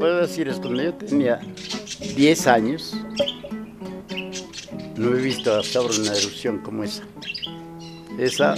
puedo decir es cuando yo tenía 10 años, no he visto hasta ahora una erupción como esa. Esa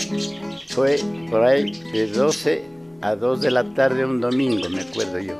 fue por ahí de 12 a 2 de la tarde un domingo, me acuerdo yo.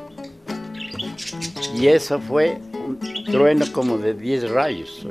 Y eso fue un trueno como de 10 rayos.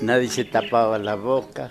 Nadie se tapaba la boca,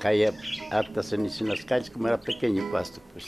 caía harta ceniza en las calles, como era pequeño pasto, pues.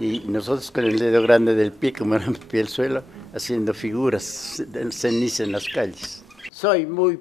Y nosotros con el dedo grande del pie, como era pie el suelo, haciendo figuras de ceniza en las calles. Soy muy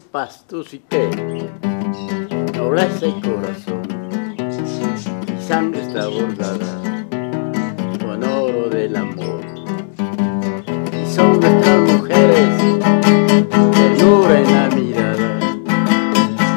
y nobleza y corazón. Mi sangre está bordada con oro del amor. Y son nuestras mujeres, ternura en la mirada.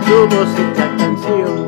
Tu voz esta canción,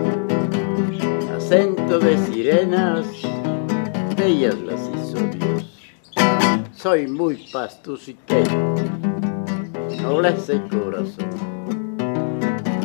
acento de sirenas, bellas las hizo Dios. Soy muy y nobleza y corazón.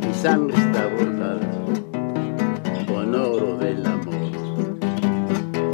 Mi sangre está bordada con oro del amor.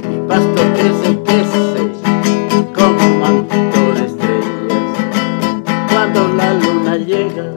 Mi pasto crece, crece como manto de estrellas. Cuando la luna llega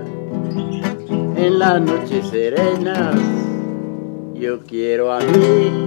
en las noches serenas, yo quiero a mi